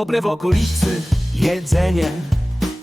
Dobre w okolicy. Jedzenie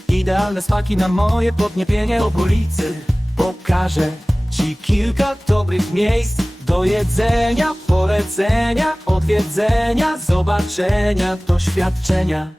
Idealne smaki na moje podniebienie okolicy Pokażę Ci kilka dobrych miejsc Do jedzenia, polecenia, odwiedzenia Zobaczenia, doświadczenia.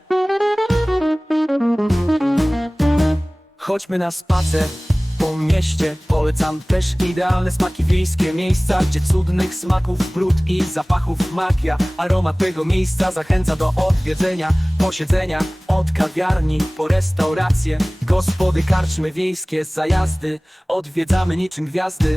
Chodźmy na spacer po mieście. Polecam też idealne smaki wiejskie Miejsca, gdzie cudnych smaków brud i zapachów magia. Aromat tego miejsca zachęca do odwiedzenia Posiedzenia od kawiarni po restauracje. Gospody, karczmy wiejskie, zajazdy Odwiedzamy niczym gwiazdy.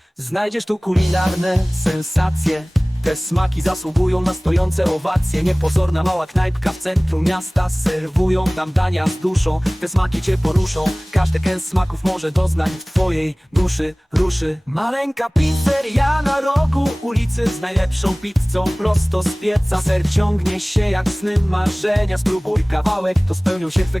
Znajdziesz tu kulinarne sensacje te smaki zasługują na stojące owacje. Niepozorna mała knajpka w centrum miasta. Serwują tam dania z duszą. Te smaki cię poruszą. Każdy kęs smaków może doznań w twojej duszy ruszy. Maleńka pizzeria na rogu ulicy Z najlepszą pizzą prosto z pieca. Ser ciągnie się jak sny marzenia. Spróbuj kawałek, to spełnią się twe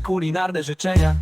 kulinarne życzenia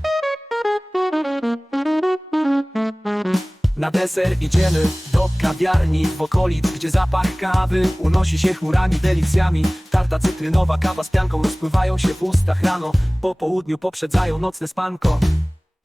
Na deser idziemy do kawiarni w okolic, gdzie zapach kawy unosi się chmurami, delicjami. Tarta cytrynowa, kawa z pianką rozpływają się w ustach rano. Po południu poprzedzają nocne spanko.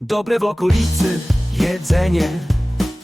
Dobre w okolicy jedzenie,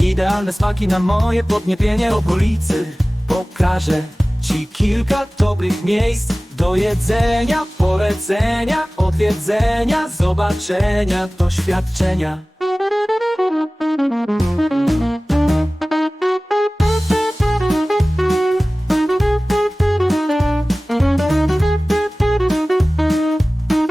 idealne smaki na moje podniebienie okolicy. Pokażę Ci kilka dobrych miejsc do jedzenia, polecenia, odwiedzenia, zobaczenia, doświadczenia.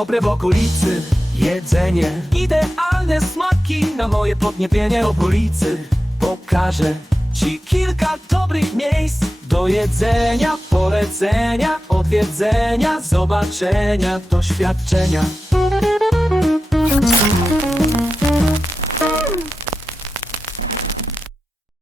Dobre w okolicy. Jedzenie. Idealne smaki na moje podniebienie okolicy. Pokażę Ci kilka dobrych miejsc Do jedzenia, polecenia, odwiedzenia Zobaczenia, doświadczenia